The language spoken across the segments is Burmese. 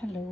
Hello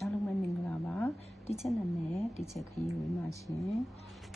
အားလုံးပဲမင်္ဂလာပါ Teacher နာမည် Teacher ခရီးဝင်ပါရှင်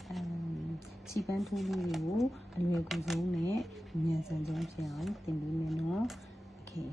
အမ်စီပန်းထိုးလေးကိုအလွယ်ကူဆုံးနဲ့မြန်ဆန်ဆုံးဖြစ်အောင်သင်ပေးမယ်နော် Okay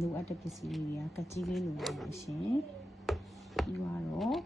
လိုအပ်တဲ့ပစ္စည်းတွေကကကြီးလေးလိုပါရှင်ပြီးတော့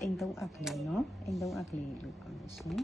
အိမ်သုံးအပ်ကလေးနော်အိမ်သုံးအပ်ကလေးလိုပါရှင်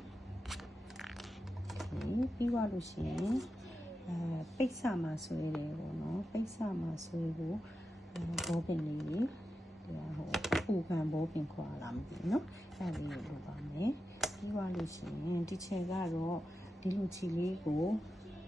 ပြီးသွားလို့ရှိရင်အဲပိတ်ဆာမှာဆွဲတယ်ပေါ့နော်ပိတ်ဆာမှာဆွဲဖို့ ဘောပင်လေးတွေဒီဟိုပူခံဘောပင်ခွာလာမသိဘူးเนาะအဲ့ဒါလေးကိုလုပ်ပါမယ်ပြီးသွားလို့ရှိရင်ဒီချေကတော့ဒီလိုချီလေးကို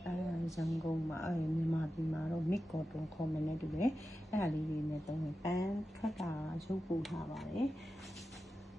အဲရန်ကုန်မှာအဲမြန်မာပြည်မှာတော့ mid cotton ခေါ်မယ်နဲ့တူတယ်အဲ့ဒါလေးတွေနဲ့သုံးရင်ပန်းထွက်တာရုပ်ပို့ထားပါတယ်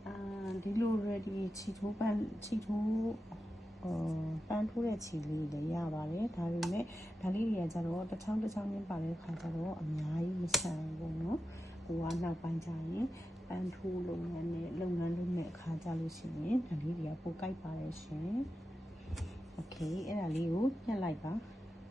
အာဒီလို ready ချီထိုးပန်းချီထိုး အော်ပန်းထိုးတဲ့ခြေလေးလည်းရပါတယ်ဒါပေမဲ့ဒါလေးတွေကကျတော့တစ်ချောင်းတစ်ချောင်းချင်းပါတဲ့ခါကျတော့အများကြီးမဆန်ဘူးเนาะဟိုကနောက်ပိုင်းကျရင်ပန်းထိုးလုပ်ငန်းနဲ့လုပ်ငန်းလုပ်မဲ့အခါကျလို့ရှိရင်ဒါလေးတွေကပိုကိုက်ပါတယ်ရှင်โอเคအဲ့ဒါလေးကိုညှက်လိုက်ပါ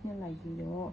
ညှက်လိုက်ပြီးတော့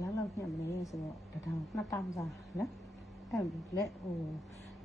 လောက်လောက်ညှက်မလဲဆိုတော့တစ်ထောင်နှစ်တောင်စားနော်အဲ့လက်ဟို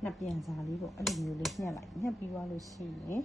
နှစ်ပြန်စားလေးပေါ့အဲ့လိုမျိုးလေးညှက်လိုက်ညှက်ပြီးသွားလို့ရှိရင်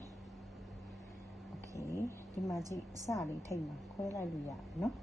ပြီဒီမှာကြည့်အစလေးထိတ်မှာခွဲလိုက်လို့ရတယ်နော်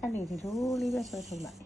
အဲ့ဒီဒီလိုလေးပဲဆွဲထုတ်လိုက်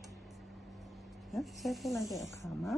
နော်ဆွဲထုတ်လိုက်တဲ့အခါမှာ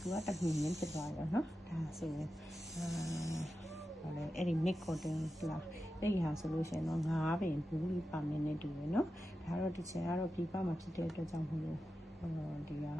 သူကတခုမြင်ဖြစ်သွားရောနော်ဒါဆိုရင်အာလေအဲ့ဒီ nicotine လာအဲ့ဒီဟာဆိုလို့ရှိရင်တော့ငါးပင်ဘူးလေးပါမယ်နဲ့တူတယ်နော်ဒါတော့ဒီချင်ကတော့ပြပမှာဖြစ်တဲ့အတွက်ကြောင့်မလို့ဒီကအာ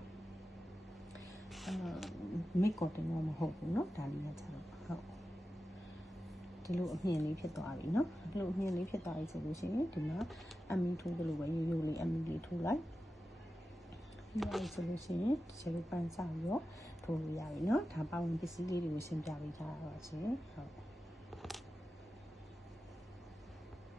nicotine မဟုတ်ဘူးနော်ဒါလေးကကျတော့ဟုတ် ဒီလိုအမြင်လေးဖြစ်သွားပြီเนาะဒီလိုအမြင်လေးဖြစ်သွားပြီဆိုလို့ရှိရင်ဒီမှာအမီထိုးသလိုပဲရိုးရိုးလေးအမီလေးထိုးလိုက်ပြီးတော့ဆိုလို့ရှိရင်ဒီလိုပန်းစားပြီးတော့ထိုးလို့ရပြီเนาะဒါပါဝင်ပစ္စည်းလေးတွေကိုရှင်းပြပေးထားတာပါရှင်ဟုတ်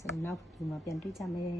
ဆိုတော့နောက်ဒီမှာပြန်တွေ့ကြမယ်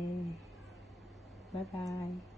bye bye